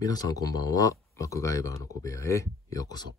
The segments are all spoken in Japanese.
皆さんこんばんは。マクガイバーの小部屋へようこそ。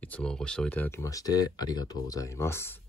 いつもご視聴いただきましてありがとうございます。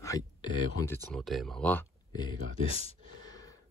はい、えー本日のテーマは映画です。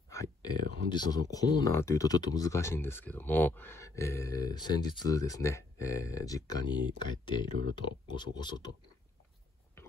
はい、えー本日のそのコーナーというとちょっと難しいんですけども、えー先日ですね、えー実家に帰っていろいろとごそごそと、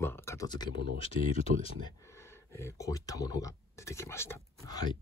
まあ、片付け物をしているとですね、えーこういったものが出てきました。はい。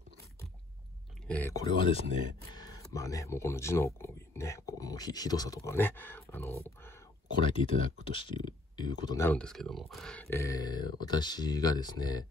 えーこれはですね、まあね、もうこの字のね、こうもうひどさとかね、あの、こらえていただくとしていうことになるんですけども、えー私がですね、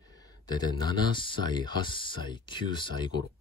だいたい7歳、8歳、9歳頃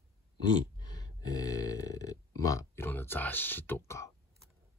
に、えーまあ、いろんな雑誌とか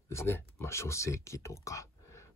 ですね、まあ、書籍とか、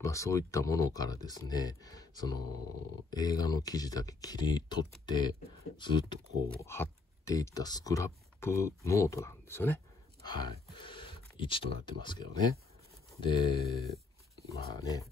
まあ、そういったものからですね、その、映画の記事だけ切り取って、ずっとこう、貼っていったスクラップノートなんですよね。はい。1となってますけどね。で、まあね、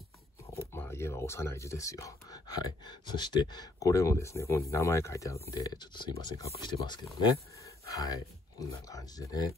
まあ家は幼い字ですよ。はい。そして、これもですね、本に名前書いてあるんで、ちょっとすいません、隠してますけどね。はい。こんな感じでね。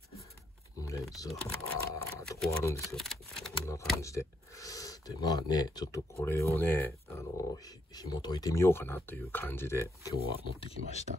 で、ずーっと終わるんですよ。こんな感じで。で、まあね、ちょっとこれをね、あの、ひ紐解いてみようかなという感じで今日は持ってきました。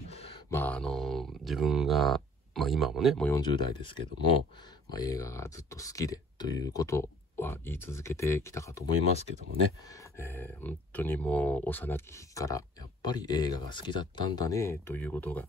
まああの、自分が、まあ今もね、もう40代ですけども、まあ映画がずっと好きでということは言い続けてきたかと思いますけどもね、えー本当にもう幼き日からやっぱり映画が好きだったんだねということが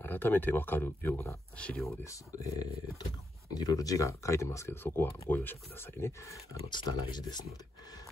改めてわかるような資料です。えーといろいろ字が書いてますけど、そこはご容赦くださいね。あの、拙い字ですので。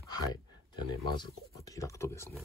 はい。じゃあね、まずこうやって開くとですね。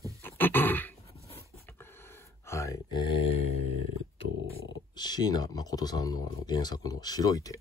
はい。えーっと、椎名誠さんのあの原作の白い手で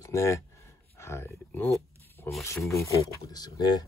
すね。はい。の、これまあ新聞広告ですよね。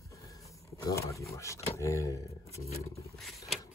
がありましたね。うん。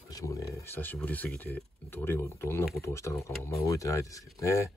私もね、久しぶりすぎて、どれを、どんなことをしたのかもあんまり覚えてないですけどね。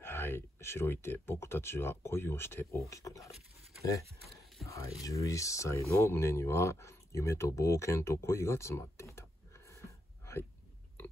はい。白い手、僕たちは恋をして大きくなる。ね。はい。11歳の胸には、夢と冒険と恋が詰まっていた。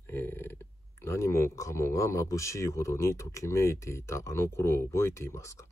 えー何もかもが眩しいほどにときめいていたあの頃を覚えていますか？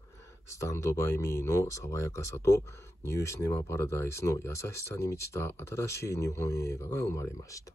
スタンドバイミーの爽やかさとニューシネマパラダイスの優しさに満ちた新しい日本映画が生まれました。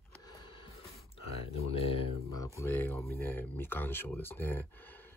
はい。でもね、まだこの映画を見ね、未鑑賞ですね。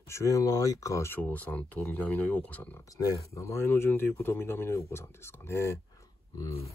主演は相川翔さんと南野陽子さんなんですね。名前の順で言うと南野陽子さんですかね。うん。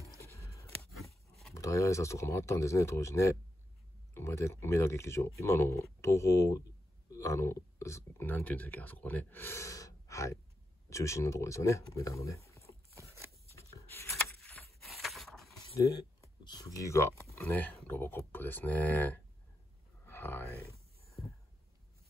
舞台挨拶とかもあったんですね、当時ね。梅田梅田劇場。今の東宝、あの、なんて言うんですか、あそこはね。はい。中心のとこですよね。梅田のね。で、次がね、ロボコップですね。はい。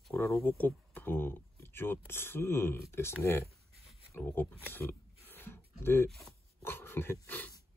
これはロボコップ、一応2ですね。ロボコップ2。で、これね、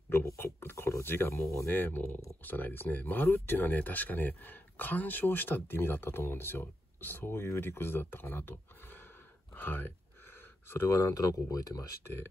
ロボコップ、この字がもうね、もう幼いですね。丸っていうのはね、確かね、干渉したって意味だったと思うんですよ。そういう理屈だったかなと。はい。それはなんとなく覚えてまして、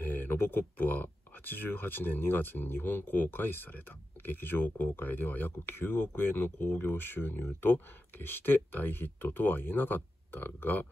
えーロボコップは88年2月に日本公開された。劇場公開では約9億円の興行収入と、決して大ヒットとは言えなかったが、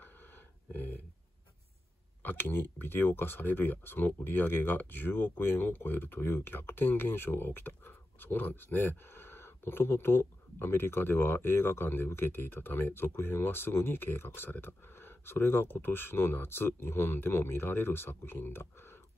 えー秋にビデオ化されるや、その売り上げが10億円を超えるという逆転現象が起きた。そうなんですね。もともとアメリカでは映画館で受けていたため、続編はすぐに計画された。それが今年の夏、日本でも見られる作品だ。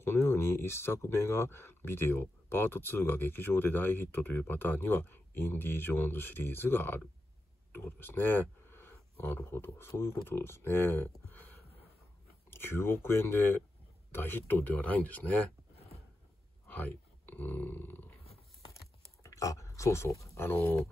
このように1作目がビデオ、パート2が劇場で大ヒットというパターンには、インディ・ジョーンズシリーズがある。ってことですね。なるほど。そういうことですね。9億円で大ヒットではないんですね。はい。うん。あ、そうそう。あの、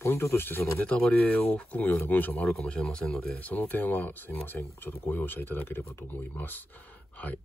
ポイントとしてそのネタバレを含むような文章もあるかもしれませんので、その点はすいません。ちょっとご容赦いただければと思います。はい。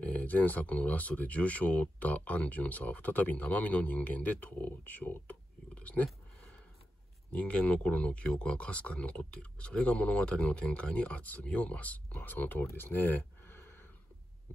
えー前作のラストで重傷を負ったアン・ジュンサは再び生身の人間で登場ということですね。人間の頃の記憶はかすかに残っている。それが物語の展開に厚みを増す。まあその通りですね。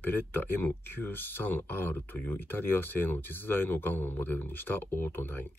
ベレッタ M93R というイタリア製の実在のガンをモデルにしたオート9。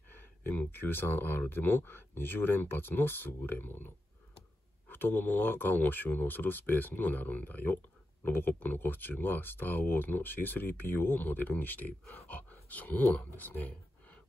M93R でも20連発の優れもの。太ももはガンを収納するスペースにもなるんだよ。ロボコップのコスチュームはスターウォーズの C3PO をモデルにしている。あ、そうなんですね。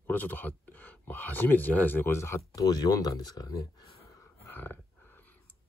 これはちょっとは、まあ、初めてじゃないですね。これ当時読んだんですからね。はい。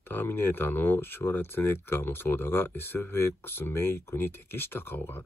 ターミネーターのシュワルツェネッガーもそうだが、SFX メイクに適した顔がある。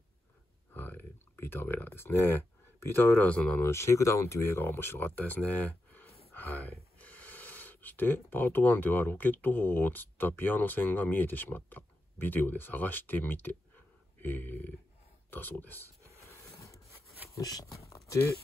はい。ピーター・ウェラーですね。ピーター・ウェラーさんのあの、シェイクダウンっていう映画は面白かったですね。はい。そして、パート1ではロケット砲を釣ったピアノ線が見えてしまった。ビデオで探してみて、えー、だそうです。そし、え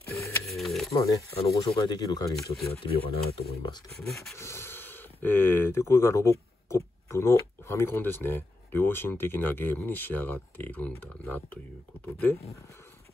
ー、まあね、あの、ご紹介できる限りちょっとやってみようかなと思いますけどね。えー、で、これがロボコップのファミコンですね。良心的なゲームに仕上がっているんだなということで、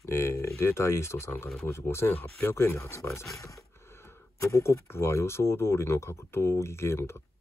えー、データイーストさんから当時5800円で発売されたと。ロボコップは予想通りの格闘技ゲームだった。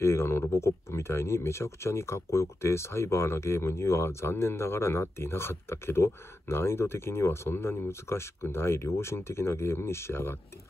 映画のロボコップみたいにめちゃくちゃにかっこよくてサイバーなゲームには残念ながらなっていなかったけど難易度的にはそんなに難しくない良心的なゲームに仕上がっている。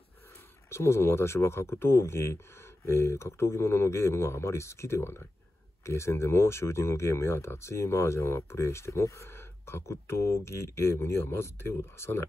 そもそも私は格闘技えー、格闘技もののゲームはあまり好きではない。ゲーセンでもシューティングゲームや脱衣麻雀はプレイしても格闘技ゲームにはまず手を出さない。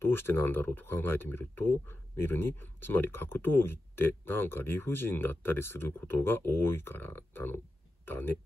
どうしてなんだろうと考えてみると、見るに、つまり格闘技ってなんか理不尽だったりすることが多いからなのだね。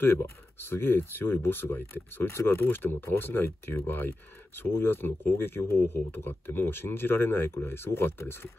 例えば、すげえ強いボスがいて、そいつがどうしても倒せないっていう場合、そういうやつの攻撃方法とかってもう信じられないくらいすごかったりする。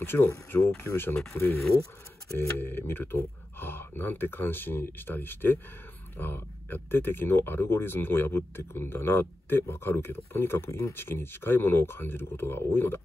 もちろん上級者のプレイを、えー、見ると、はあ、なんて感心したりして、ああ、やって敵のアルゴリズムを破っていくんだなってわかるけど、とにかくインチキに近いものを感じることが多いのだ。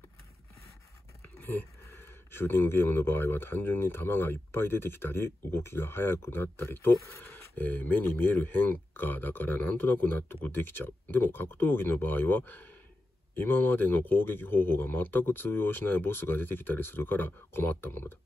シューティングゲームの場合は単純に弾がいっぱい出てきたり、動きが速くなったりと、えー、目に見える変化だからなんとなく納得できちゃう。でも格闘技の場合は今までの攻撃方法が全く通用しないボスが出てきたりするから困ったものだ。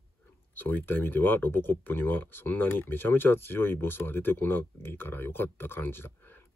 そういった意味ではロボコップにはそんなにめちゃめちゃ強いボスは出てこないから良かった感じだ。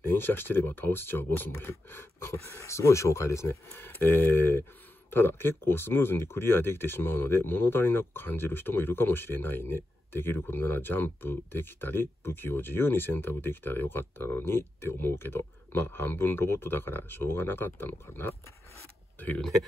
連射してれば倒せちゃうボスもいる。すごい紹介ですね。えー、ただ結構スムーズにクリアできてしまうので物足りなく感じる人もいるかもしれないね。できることならジャンプできたり武器を自由に選択できたらよかったのにって思うけどまあ半分ロボットだからしょうがなかったのかな？というね。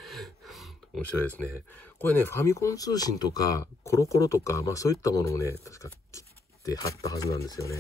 面白いですね。これねファミコン通信とかコロコロとかまあそういったものをね確か切って貼ったはずなんですよね。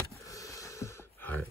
はい。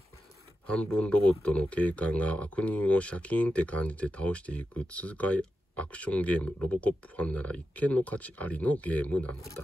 半分ロボットの警官が悪人をシャキーンって感じて倒していく痛快アクションゲームロボコップファンなら一見の価値ありのゲームなのだ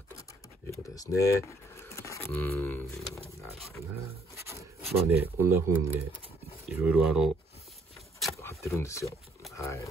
ということですね。うーん、なるほどな。まあね、こんな風にね、いろいろあの、貼ってるんですよ。はい。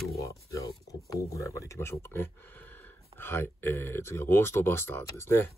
今日は、じゃあ、ここぐらいまで行きましょうかね。はい。えー、次はゴーストバスターズですね。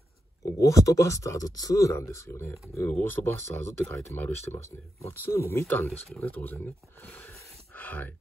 ゴーストバスターズ2なんですよね。ゴーストバスターズって書いて丸してますね。まあ、2も見たんですけどね、当然ね。はい。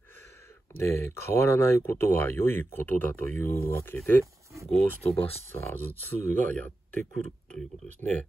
で、変わらないことは良いことだというわけで、ゴーストバスターズ2がやってくるということですね。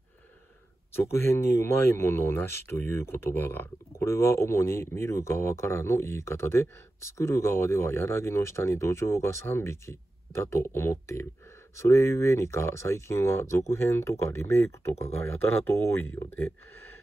続編にうまいものなしという言葉がある。これは主に見る側からの言い方で、作る側では柳の下に土壌が3匹だと思っている。それゆえにか最近は続編とかリメイクとかがやたらと多いようで、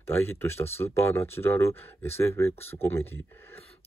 大ヒットしたスーパーナチュラル SFX コメディ、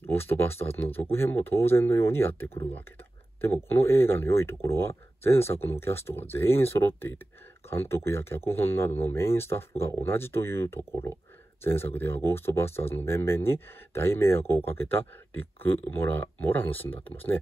ゴーストバスターズの続編も当然のようにやってくるわけだ。でもこの映画の良いところは前作のキャストが全員揃っていて監督や脚本などのメインスタッフが同じというところ。前作ではゴーストバスターズの面々に大迷惑をかけたリック・モラモランスになってますね。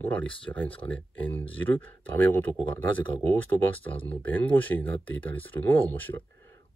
モラリスじゃないんですかね。演じるダメ男がなぜかゴーストバスターズの弁護士になっていたりするのは面白い。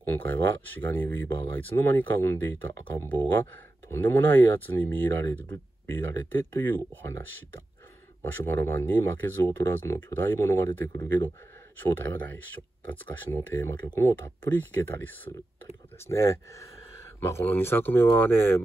今回はシガニー・ウィーバーがいつの間にか産んでいた赤ん坊がとんでもないやつに見られる見られてというお話だマシュマロマンに負けず劣らずの巨大ものが出てくるけど、正体は内緒。懐かしのテーマ曲もたっぷり聴けたりするということですね。まあこの2作目はね、やっ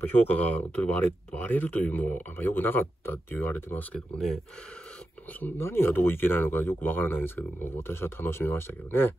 ぱ評価が割れ割れるというもあんま良くなかったって言われてますけどもね、その何がどういけないのかよくわからないんですけども、私は楽しみましたけどね。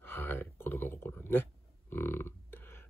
はい。子供心にね。うん。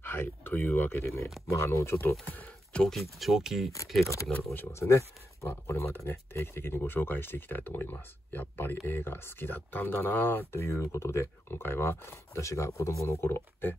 はい。というわけでね、まああの、ちょっと長期、長期計画になるかもしれませんね。まあ、これまたね、定期的にご紹介していきたいと思います。やっぱり映画好きだったんだなということで、今回は私が子供の頃、ね、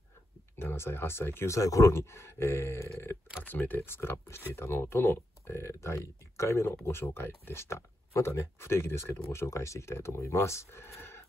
7歳、8歳、9歳頃に、えー、集めてスクラップしていたノートの、えー、第1回目のご紹介でした。またね、不定期ですけどご紹介していきたいと思います。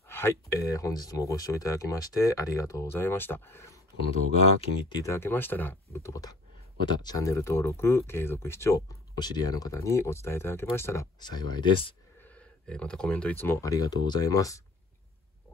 はい、えー、本日もご視聴いただきましてありがとうございました。この動画気に入っていただけましたら、グッドボタン、またチャンネル登録、継続視聴、お知り合いの方にお伝えいただけましたら幸いです。え、またコメントいつもありがとうございます。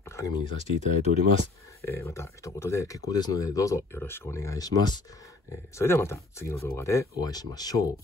励みにさせていただいております。え、また一言で結構ですのでどうぞよろしくお願いします。え、それではまた次の動画でお会いしましょう。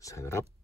さよなら。